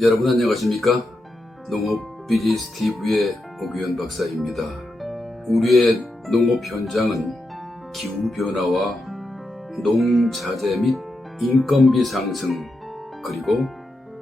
여러분 안녕하십니까? 농업 비지 스티브의 오규현 박사입니다. 우리의 농업 현장은 기후 변화와 농자재 및 인건비 상승 그리고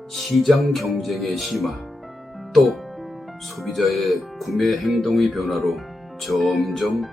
시장 경쟁의 심화 또 소비자의 구매 행동의 변화로 점점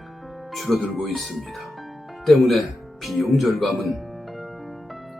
줄어들고 있습니다. 때문에 비용 절감은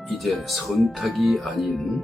이제 선택이 아닌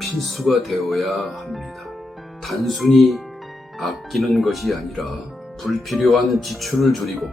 필수가 되어야 합니다. 단순히 아끼는 것이 아니라 불필요한 지출을 줄이고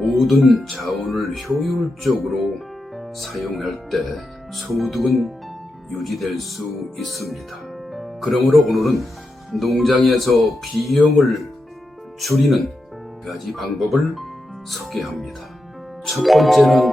모든 자원을 효율적으로 사용할 때 소득은 유지될 수 있습니다. 그러므로 오늘은 농장에서 비용을 줄이는 몇 가지 방법을 소개합니다. 첫 번째는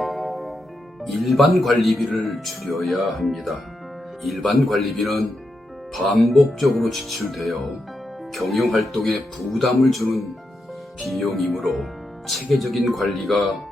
일반 관리비를 줄여야 합니다. 일반 관리비는 반복적으로 지출되어 경영 활동에 부담을 주는 비용이므로 체계적인 관리가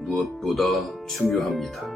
무엇보다 중요합니다.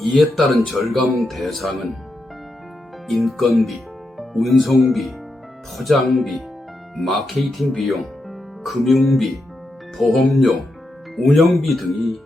이에 따른 절감 대상은 인건비, 운송비, 포장비, 마케팅 비용, 금융비, 보험료, 운영비 등이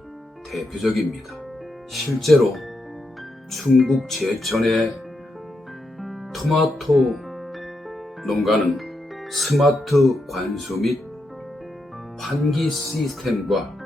대표적입니다. 실제로 충북 제천의 토마토 농가는 스마트 관수 및 환기 시스템과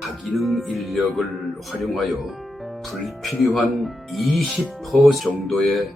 다기능 인력을 활용하여 불필요한 20% 정도의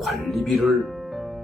관리비를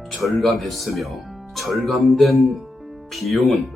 절감했으며 절감된 비용은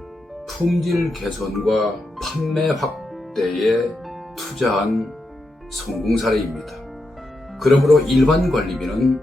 품질 개선과 판매 확대에 투자한 성공 사례입니다. 그러므로 일반 관리비는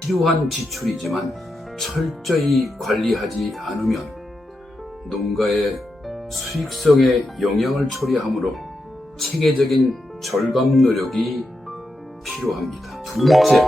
필요한 지출이지만 철저히 관리하지 않으면 농가의 수익성에 영향을 초래하므로 체계적인 절감 노력이 필요합니다. 둘째,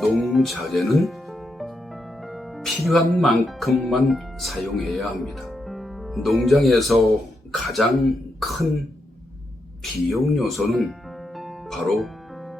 농자재는 필요한 만큼만 사용해야 합니다. 농장에서 가장 큰 비용 요소는 바로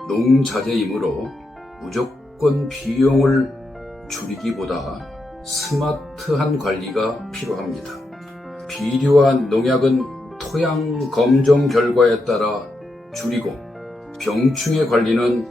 농자재이므로 무조건 비용을 줄이기보다 스마트한 관리가 필요합니다. 비료와 농약은 토양 검정 결과에 따라 줄이고 병충해 관리는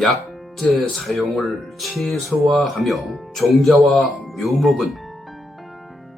약제 사용을 최소화하며 종자와 묘목은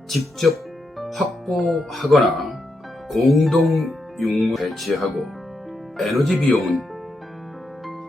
직접 확보하거나 공동 육모 배치하고 에너지 비용은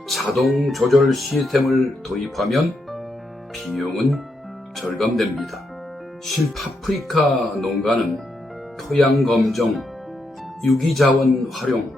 자동 조절 시스템을 도입하면 비용은 절감됩니다. 실파프리카 농가는 토양 검정, 유기자원 활용,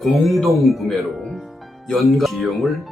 공동 구매로 연간 비용을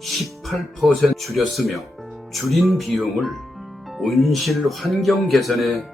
18% 줄였으며 줄인 비용을 온실 환경 개선에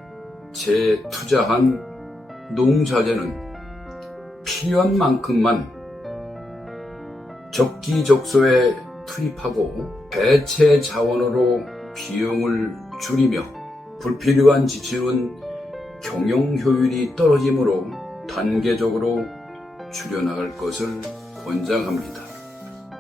재투자한 농자재는 필요한 만큼만 적기적소에 투입하고 대체 자원으로 비용을 줄이며 불필요한 지출은 경영 효율이 떨어지므로 단계적으로 줄여나갈 것을 권장합니다.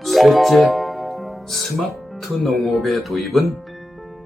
셋째, 스마트 농업의 도입은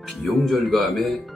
비용 절감의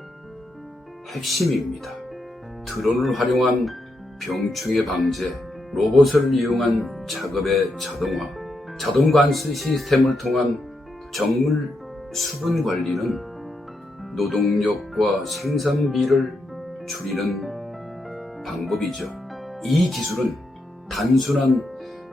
핵심입니다. 드론을 활용한 병충해 방제, 로봇을 이용한 작업의 자동화, 자동 관수 시스템을 통한 정물 수분 관리는 노동력과 생산비를 줄이는 방법이죠. 이 기술은 단순한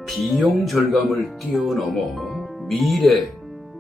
비용 절감을 뛰어넘어 미래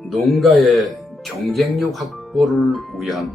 농가의 경쟁력 확보를 위한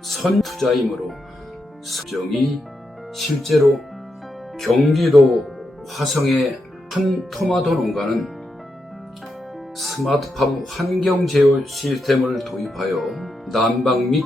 선 투자이므로 설정이 실제로 경기도 화성의 한 토마토 농가는 스마트팜 환경 제어 시스템을 도입하여 난방 및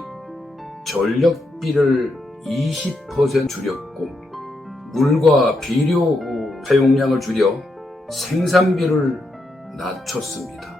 전력비를 20% 줄였고 물과 비료 사용량을 줄여 생산비를 낮췄습니다.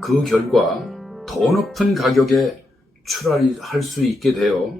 그 결과 더 높은 가격에 출하할 수 있게 되어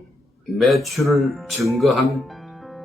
매출을 증가한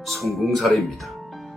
성공 사례입니다.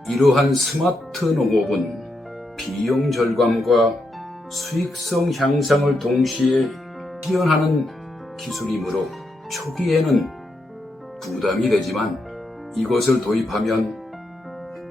이러한 스마트 농업은 비용 절감과 수익성 향상을 동시에 실현하는 기술이므로 초기에는 부담이 되지만 이것을 도입하면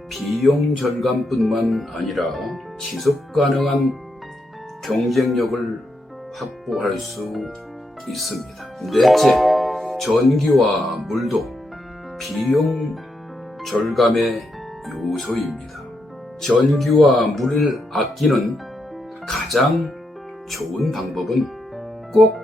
비용 절감뿐만 아니라 지속 가능한 경쟁력을 확보할 수 있습니다. 넷째, 전기와 물도 비용 절감의 요소입니다. 전기와 물을 아끼는 가장 좋은 방법은 꼭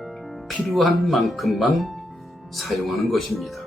필요한 만큼만 사용하는 것입니다.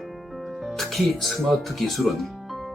특히 스마트 기술은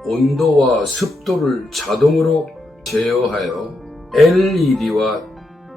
온도와 습도를 자동으로 제어하여 LED와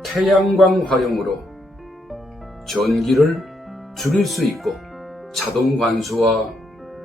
태양광 활용으로 전기를 줄일 수 있고 자동 관수와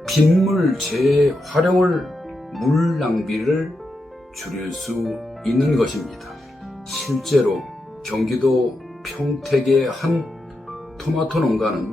빗물 재활용을 물 낭비를 줄일 수 있는 것입니다. 실제로 경기도 평택의 한 토마토 농가는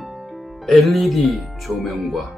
LED 조명과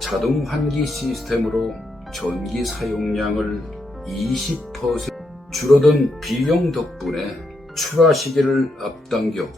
자동 환기 시스템으로 전기 사용량을 20% 줄어든 비용 덕분에 출하 시기를 앞당겨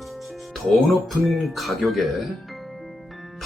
더 높은 가격에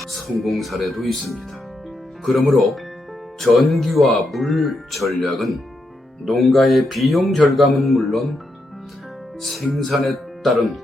성공 사례도 있습니다. 그러므로 전기와 물 전략은 농가의 비용 절감은 물론 생산에 따른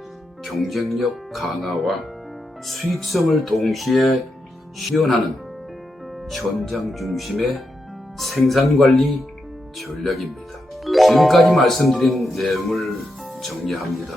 경쟁력 강화와 수익성을 동시에 실현하는 현장 중심의 생산 관리 전략입니다. 지금까지 말씀드린 내용을 정리합니다.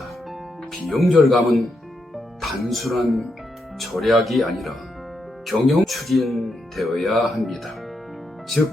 비용 절감은 단순한 절약이 아니라 경영 추진되어야 합니다. 즉,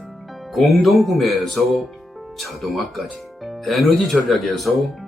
공동구매에서 자동화까지, 에너지 전략에서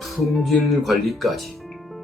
품질 관리까지,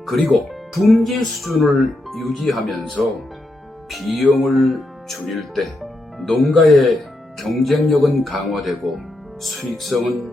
그리고 품질 수준을 유지하면서 비용을 줄일 때 농가의 경쟁력은 강화되고 수익성은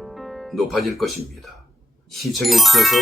높아질 것입니다. 시청해 주셔서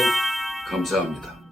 감사합니다.